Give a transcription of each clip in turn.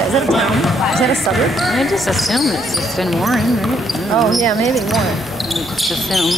that? Is that a town? Is that a suburb? I just assume it's just in Warren, right? Oh, yeah, maybe Warren. Just assume.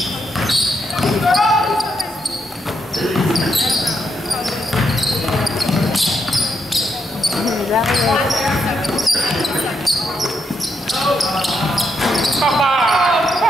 Is that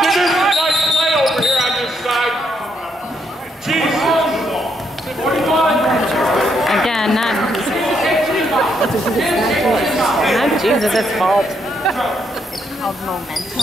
This is a nice play over here on this side. Jesus. 41. Again, not not Jesus' fault. called momentum?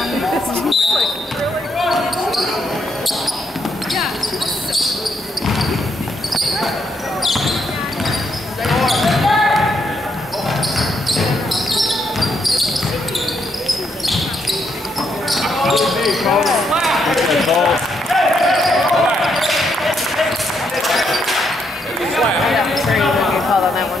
Sorry, you don't get called on that one.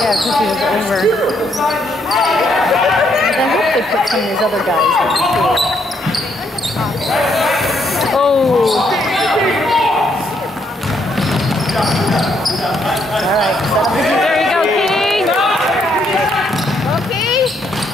Yeah, because he was over. But I hope they put some of these other guys in too. Oh. All right, set There you go, Key. Okay.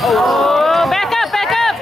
Oh, back up, back up.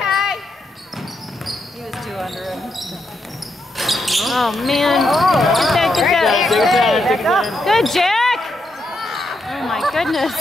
He was two under him. Oh man. Oh, get that, get that. Good, Jack. Oh my goodness.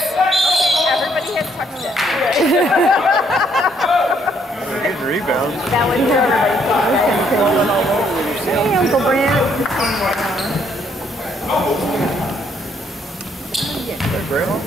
Everybody has touched it. Good rebound. That was for everybody. Hey, Uncle Brant. Hey, Grandma.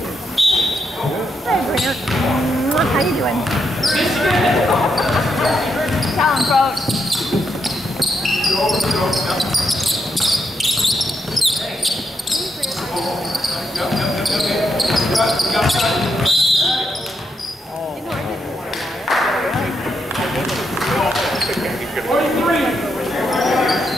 Hi, Brant. How you doing? Tell him, folks.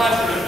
Right.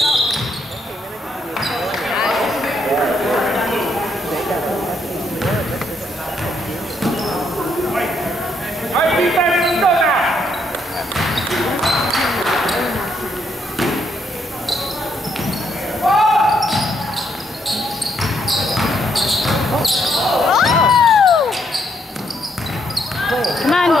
Come on.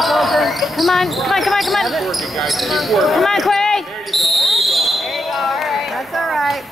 Come on. Come on, come on, come on. Working, guys. Keep working. Come on, Quay. That's all right.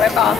Whip off.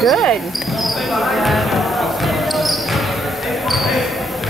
Good.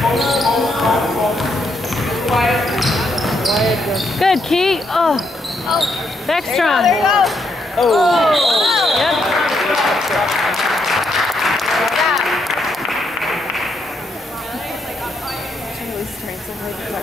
Good, Key. Oh. Back strong. There you go. Oh. oh. Yep.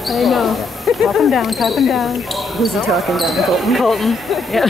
I know. Talk him down, talk him down. Who's he talking down? Colton. Colton. Yeah.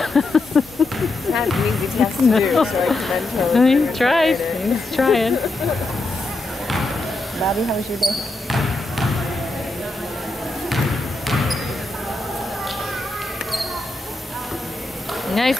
Not an easy test to do, so I commend him. he tried. He's trying. Bobby, how was your day? Nice.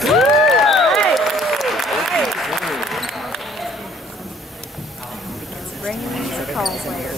Bring in the call player.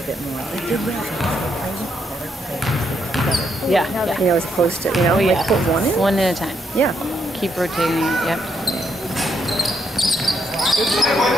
Yeah. Yeah. You know, as opposed to, you know, Oh, like yeah. put one in. One at a time. Yeah. Keep rotating it. Yep.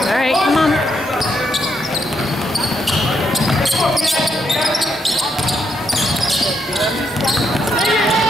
All right, come on. Did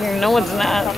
Blue touch it again? Shit. Wait, no, it's not.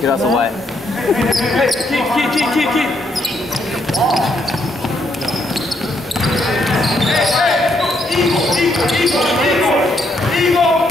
Get us away. Hey, keep, keep, keep, keep, keep. Hey, hey, eagle, eagle, eagle, eagle, eagle.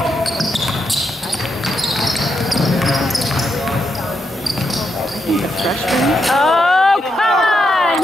Oh, come on!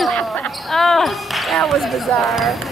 Oh, That was bizarre.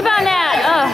Rebound that. Oh.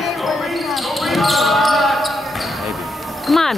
Come on.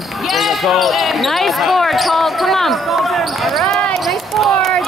Nice board, Colt. Come on. All right, nice board.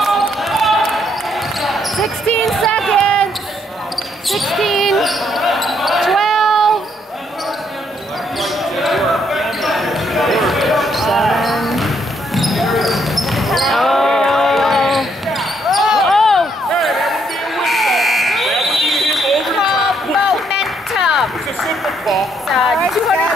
16 seconds. 16. 12. Oh. Oh. Hey, that would be a whistle. That would be him over the top. Momentum. It's a simple call. Uh, 200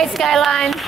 right, Skyline.